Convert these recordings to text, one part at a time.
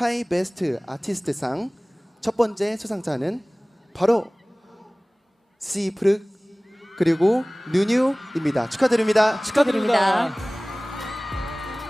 타이 베스트 아티스트상 첫 번째 수상자는 바로 시프륵 그리고 뉴뉴입니다. 축하드립니다. 축하드립니다.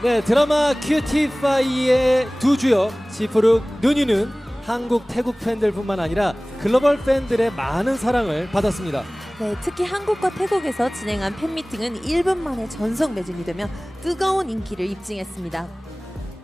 네, 드라마 큐티파이의 두 주역 지프룩 누니는 한국 태국 팬들뿐만 아니라 글로벌 팬들의 많은 사랑을 받았습니다. 네, 특히 한국과 태국에서 진행한 팬미팅은 1분 만에 전석 매진이 되며 뜨거운 인기를 입증했습니다.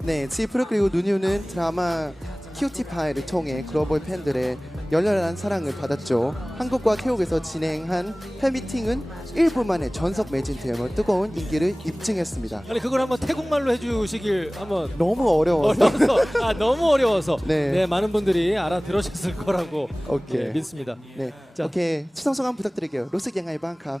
네, 지프르 그리고 누뉴는 드라마 큐티파이를 통해 글로벌 팬들의 열렬한 사랑을 받았죠. 한국과 태국에서 진행한 팬미팅은 1분 만에 전석 매진되며 뜨거운 인기를 입증했습니다. 아니 그걸 한번 태국말로 해주시길 한번 너무 어려워서 어려워서 아 너무 어려워서 네. 네, 많은 분들이 알아들으셨을 거라고 오케이. 네, 믿습니다. 네, 자. 오케이 수상 소감 부탁드릴게요. 로스ยังไงบ้างครับ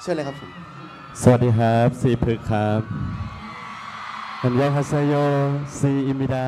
เชิญเลยครับผม สวัสดีครับซีพฤกษ์ครับ อันยองฮัสโยซีอิมิดา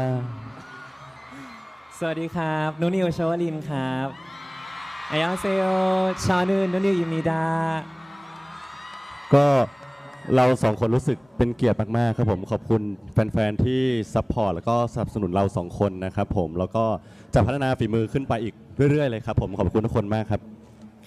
สวัสดีครับนุนิวชวลินครับอายองเซโยชานุนุนิวยูมิดา ก็เราสองคนรู้สึกเป็นเกียรติมากๆครับผมขอบคุณแฟนๆที่ซัพพอร์ตแล้วก็สนับสนุนเราสองคนนะครับผมแล้วก็จะพัฒนาฝีมือขึ้นไปอีกเรื่อยๆเลยครับผมขอบคุณทุกคนมากครับ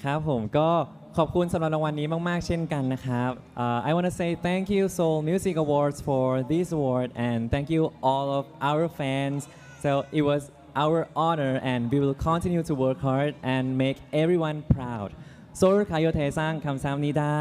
ครับผมก็ ขอบคุณสำหรับรางวัลนี้มาก ๆ เช่นกันนะครับ uh, I want to say thank you Seoul Music Awards for this award and thank you all of our fans so it was our honor and we will continue to work hard and make everyone proud โซลคายโยเทซังคำซามนิดา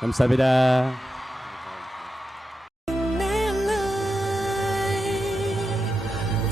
น้ำซาบิดา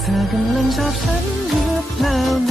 เธอกำลังชอบฉันหรือเปล่า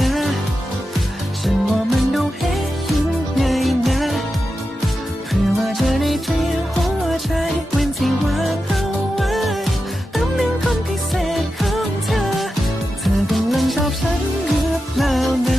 ห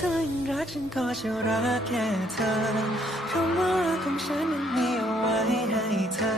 ธอยังรักฉันก็จะรักแค่เธอคำว่ารักของฉันนั้นมีเอาไว้ให้เธอ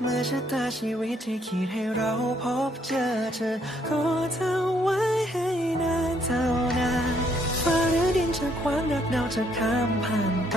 เมื่อชะตาชีวิตที่ขีดให้เราพบเจอเธอขอเธอไว้ให้นานเท่านานฟ้าหรือดินจะขวางรักเราจะข้ามผ่านไป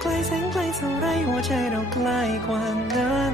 ไกลแสงไกลเท่าไรหัวใจเราใกล้กว่านั้น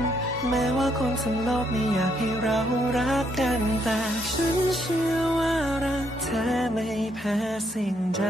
แม้ว่าคนทั้งโลกไม่อยากให้เรารักกันแต่ ไม่สิ่งใด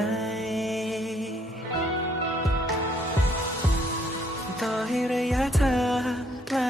ต่อให้ระยะทางไกล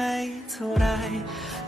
เท่าไร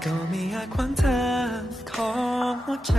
ก็ไม่อาจขวางทางของหัวใจ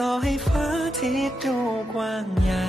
ต่อให้ฟ้าที่ดูกว้างใหญ่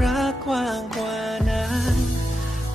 รักกว้างกว่านั้น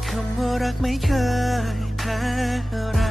คำว่ารักไม่เคยแพ้อะไร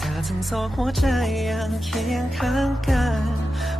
ถ้าทั้งสองหัวใจยังเคียงข้างกัน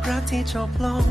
รักที่จบลง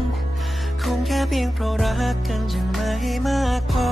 คงแค่เพียงเพราะรักกันยังไม่มากพอ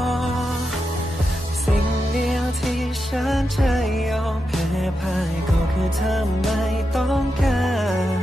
สิ่งเดียวที่ฉันจะยอมแพ้พ่ายก็คือเธอไม่ต้องการ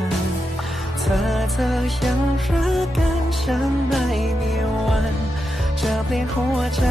ถ้าเธอยังรักกันฉันไม่มีวัน จะเปลี่ยนหัวใจ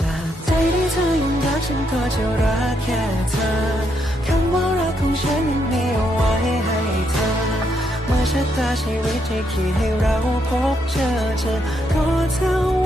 จากใจที่เธอยังรักฉันก็จะรักแค่เธอ ชีวิตที่ขีดให้เราพบเจอเจอขอเธอ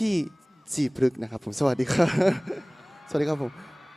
พี่จีพฤกษ์นะครับผมสวัสดีครับสวัสดีครับผม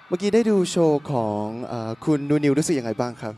เมื่อกี้ได้ดูโชว์ของเออคุณนูนิวรู้สึกยังไงบ้างครับ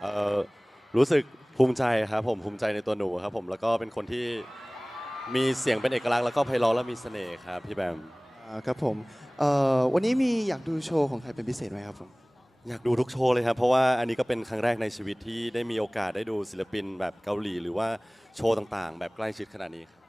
เอ่อรู้สึกภูมิใจครับผมภูมิใจในตัวหนูครับผมแล้วก็เป็นคนที่มีเสียงเป็นเอกลักษณ์แล้วก็ไพเราะและมีเสน่ห์ครับพี่แบมอ่าครับผมเอ่อวันนี้มีอยากดูโชว์ของใครเป็นพิเศษไหมครับผมอยากดูทุกโชว์เลยครับเพราะว่าอันนี้ก็เป็นครั้งแรกในชีวิตที่ได้มีโอกาสได้ดูศิลปินแบบเกาหลี หรือว่าโชว์ต่างๆ แบบใกล้ชิดขนาดนี้ครับอ่า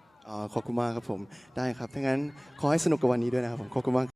ขอบคุณมากครับผมได้ครับถ้างั้นขอให้สนุกกับวันนี้ด้วยนะครับผมขอบคุณมาก